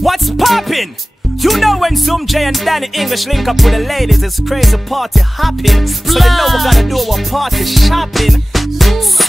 What's poppin'? You know when Zumjay and Danny English link up with the ladies, it's crazy party hopping. So they know we gotta do our party shopping.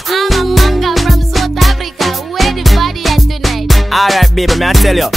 I'm a manga from South Africa. Where the party at tonight? Alright, baby, man, I tell you.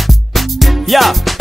Yeah.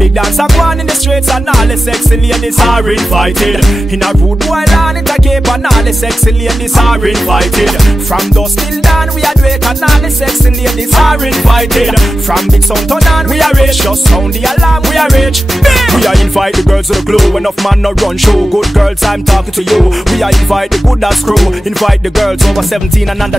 Big dance a go in the streets and all the sexy ladies are invited. In a rude boy land in a cape and all the sexy ladies are invited. From dusk till dawn we are wake and all the sexy ladies are invited. From big sound to on we are rich, just sound the alarm we are rich. We are invite the girls to the glow, enough man no run show. Good girls, I'm talking to you. We are invite the good as crew. Invite the girls over 17 and under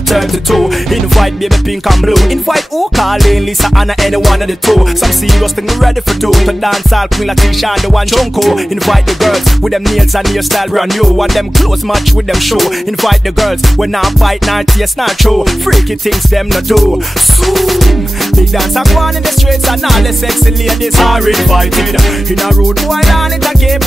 32. Invite baby pink and blue. Invite who Carlene, Lisa, Anna, any one of the two. Some serious thing we ready for two. To dance all Queen Latisha and the one Junko. Invite the girls with them nails and hairstyle brand new. And them clothes match with them shoe. Invite the girls when I fight, not yes, not true. Freaky things them not do. Soon, big dance a go on in the streets and all the sexy ladies are invited. In a rude boy land it a cape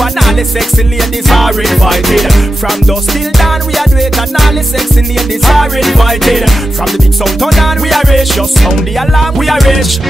and all the sexy ladies are invited. From dusk till dawn we are do it and all the sexy ladies are invited. From the big sound to on we are rich, just sound the alarm we are rich.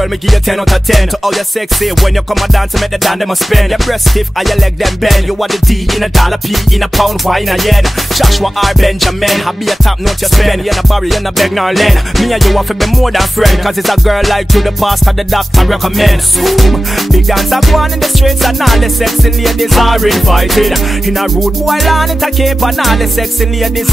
Girl, me give you 10 out of 10 to all your sexy. When you come and dance, make the dance them a spend. Your breast stiff and your leg them bend. You want the D in a dollar P in a pound, why in a yen? Joshua R. Benjamin, I be a top note you spend. You a Barry, you a beg nor lend. Me and you have to be more than friend. Cause it's a girl like you, the pastor, the doctor recommend. Zoom. Big dance a go on in the streets and all the sexy ladies are invited. In a rude boy land, it a cape and all the sexy ladies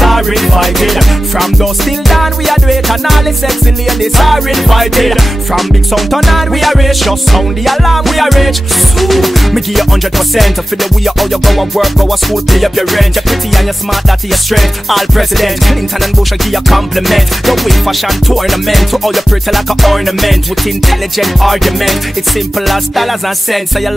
are invited. From dusk till dawn, we are do and all the sexy ladies are invited. From big sound to on, we are rich. Just sound the alarm, we are rich. Zoom. Me give you hundred percent. For the way you how you go and work, go to school, pay up your rent. You're pretty and you're smart, that's your strength. All president, Clinton and Bush, I give you compliment. The way fashion tournament, to all you pretty like an ornament. With intelligent argument, it's simple as dollars and cents. So your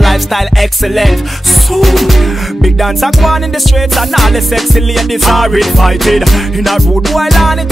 lifestyle excellent. Soon, big dance a go on in the streets and all the sexy ladies are invited. In a rude boy land, it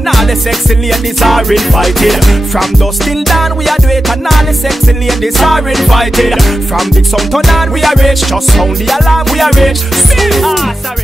and all the sexy ladies are invited. From dusk till dawn, we are do it and all the sexy ladies are invited. From big sound to on, we are rich. Just sound the alarm, we are rich. Ah, sorry.